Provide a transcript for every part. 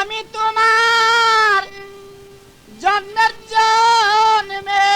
আমি তোমার জন্মের জন্মে।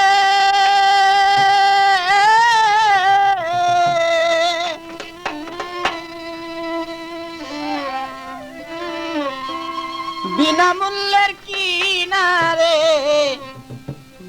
বিনামূল্যের কিনারে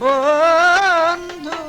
বন্ধু।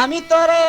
আমি তোরে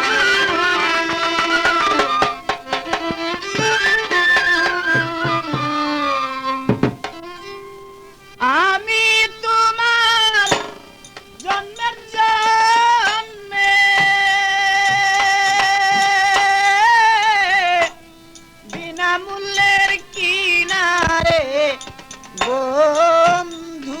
বন্ধু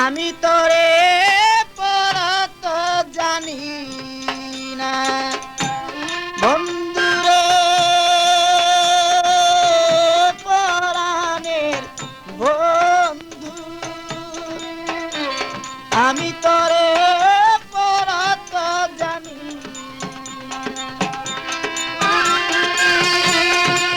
আমি তোরে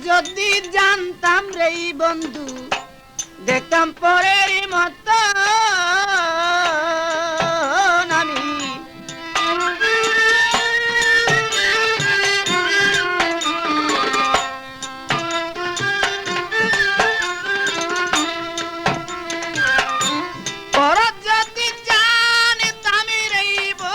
যদি জানতাম রে বন্ধু দেখতাম পরের মত আমি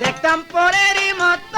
দেখতাম পরের মত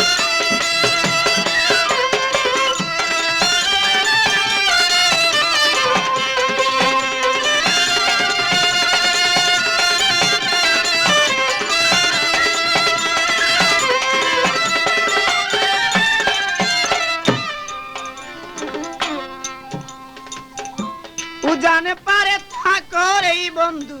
উজানে পারে থাকর এই বন্ধু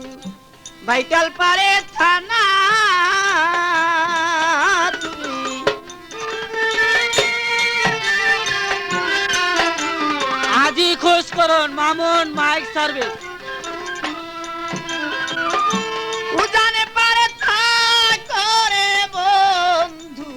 ভাইটাল পারে থানা আজই খোঁজ করুন মামুন মাইক সার্ভিস। উজানে পারে থাকরে বন্ধু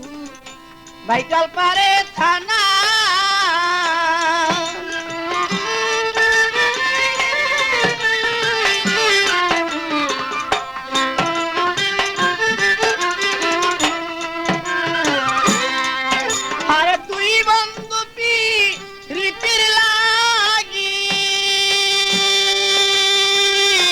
ভাইটাল পারে থানা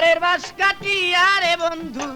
পারের বাস কাটিয়া রে বন্ধু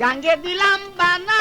গাঙ্গে দিলাম বানা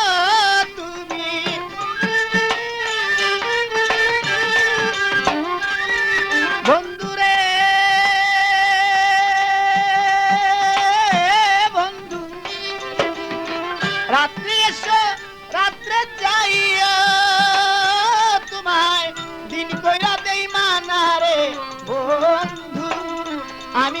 A mi.